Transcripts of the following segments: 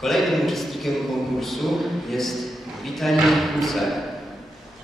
Kolejnym uczestnikiem konkursu jest Witalij Husak.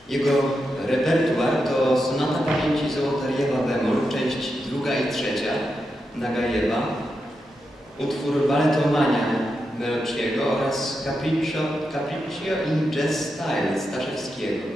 Jego repertuar to Sonata Pamięci Zołotarjewa bemol, część druga i trzecia, Nagajewa, utwór Baletomania Melociego oraz Capriccio, Capriccio in Jazz Style Staszewskiego.